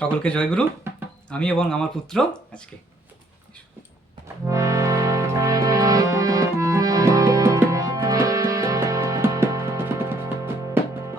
সকলকে জয়গুরু। আমি এবং আমার পুত্র আজকে।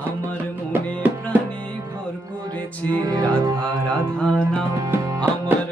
আমার মনে প্রাণে ঘর করেছে রাধা রাধা নাম। আমার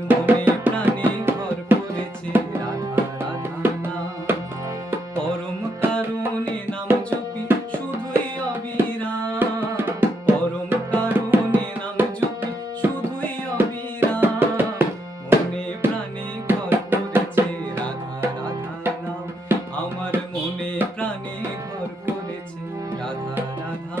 মনে প্রাণে ঘর করেছে রাধা রাধা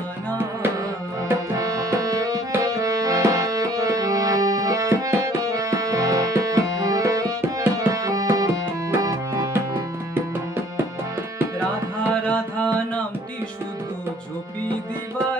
রাধা রাধা নামটি শুধু ঝুপি দিবা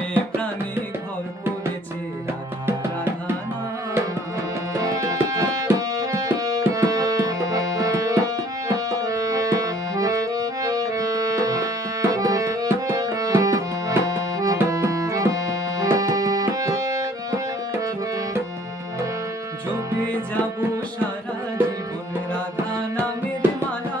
জপে যাব সারা জীবন রাধা নামের মালা।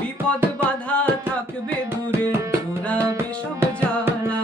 বিপদ বাধা থাকবে দূরে জোড়াবে সব জ্বালা।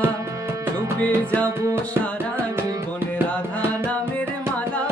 জপে যাব সারা জীবন রাধা নামের মালা।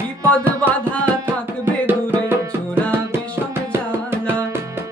বিপদ বাধা থাকবে দূরে জোড়াবে সব জ্বালা।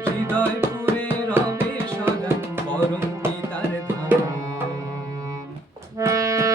হৃদয় পুরে রবে সদা পরম পিতার ধাম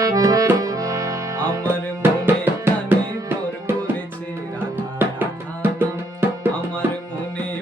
আমার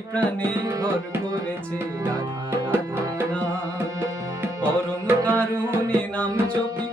প্রাণে ঘর করেছে রাধা রাধা নাম পরম কারণে নাম জপি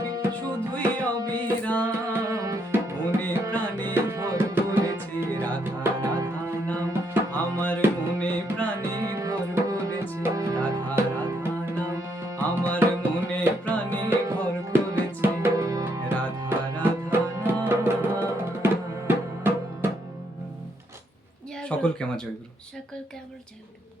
সকলকে আমার জয়গুরু সকলকে আমার জয় গুরু।